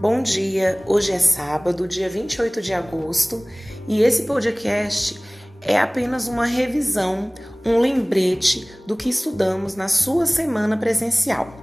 Bom dia, hoje é sábado, dia 28 de agosto, e esse podcast é apenas uma revisão, um lembrete do que estudamos na sua semana presencial.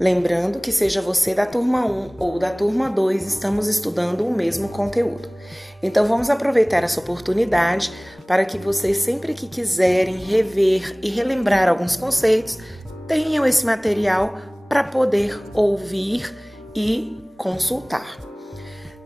Lembrando que seja você da turma 1 ou da turma 2, estamos estudando o mesmo conteúdo. Então vamos aproveitar essa oportunidade para que vocês sempre que quiserem rever e relembrar alguns conceitos, tenham esse material para poder ouvir e consultar.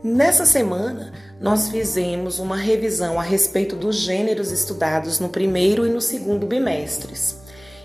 Nessa semana, nós fizemos uma revisão a respeito dos gêneros estudados no primeiro e no segundo bimestres.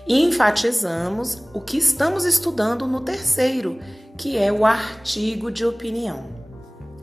E enfatizamos o que estamos estudando no terceiro, que é o artigo de opinião.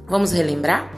Vamos relembrar?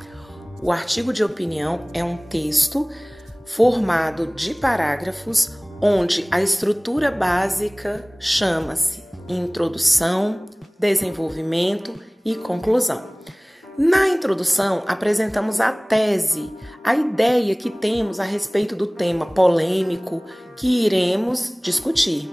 O artigo de opinião é um texto formado de parágrafos onde a estrutura básica chama-se introdução, desenvolvimento e conclusão. Na introdução, apresentamos a tese, a ideia que temos a respeito do tema polêmico que iremos discutir.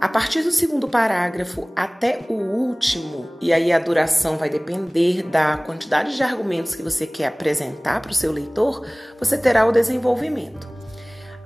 A partir do segundo parágrafo até o último, e aí a duração vai depender da quantidade de argumentos que você quer apresentar para o seu leitor, você terá o desenvolvimento.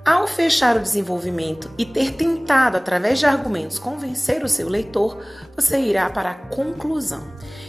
Ao fechar o desenvolvimento e ter tentado, através de argumentos, convencer o seu leitor, você irá para a conclusão,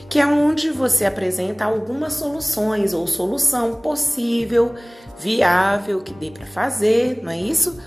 que é onde você apresenta algumas soluções ou solução possível, viável, que dê para fazer, não é isso?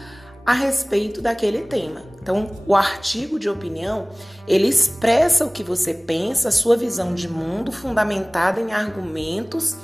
A respeito daquele tema. Então, o artigo de opinião, ele expressa o que você pensa, sua visão de mundo fundamentada em argumentos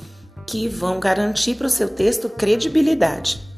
que vão garantir para o seu texto credibilidade.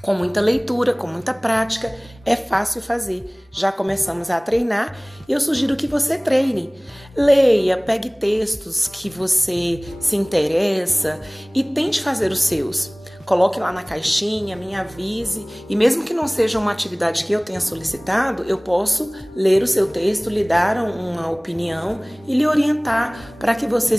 Com muita leitura, com muita prática, é fácil fazer. Já começamos a treinar e eu sugiro que você treine. Leia, pegue textos que você se interessa e tente fazer os seus. Coloque lá na caixinha, me avise e mesmo que não seja uma atividade que eu tenha solicitado, eu posso ler o seu texto, lhe dar uma opinião e lhe orientar para que você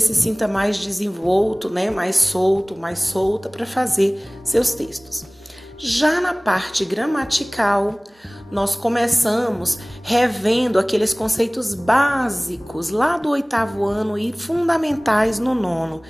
se sinta mais desenvolto, né, mais solto, mais solta para fazer seus textos. Já na parte gramatical, nós começamos revendo aqueles conceitos básicos lá do oitavo ano e fundamentais no nono.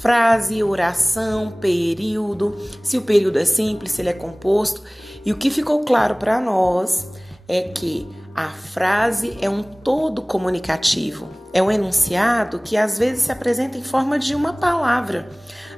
Frase, oração, período, se o período é simples, se ele é composto. E o que ficou claro para nós é que a frase é um todo comunicativo, é um enunciado que às vezes se apresenta em forma de uma palavra,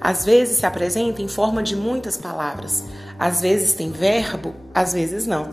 às vezes se apresenta em forma de muitas palavras. Às vezes tem verbo, às vezes não.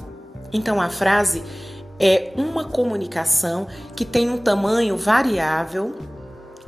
Então a frase é uma comunicação que tem um tamanho variável,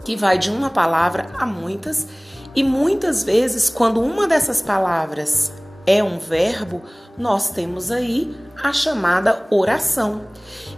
que vai de uma palavra a muitas, e muitas vezes, quando uma dessas palavras é um verbo, nós temos aí a chamada oração.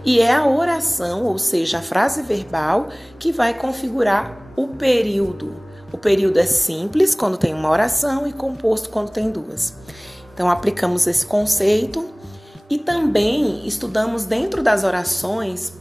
E é a oração, ou seja, a frase verbal, que vai configurar o período. O período é simples quando tem uma oração e composto quando tem duas. Então, aplicamos esse conceito e também estudamos dentro das orações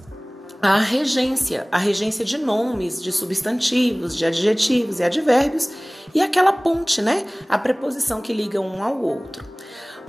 a regência, a regência de nomes, de substantivos, de adjetivos e advérbios e aquela ponte, né? A preposição que liga um ao outro.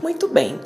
Muito bem.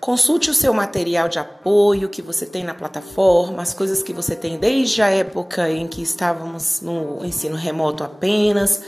Consulte o seu material de apoio que você tem na plataforma, as coisas que você tem desde a época em que estávamos no ensino remoto apenas,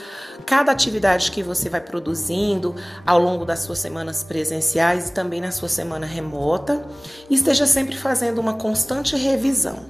cada atividade que você vai produzindo ao longo das suas semanas presenciais e também na sua semana remota. Esteja sempre fazendo uma constante revisão.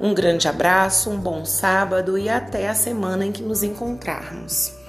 Um grande abraço, um bom sábado e até a semana em que nos encontrarmos.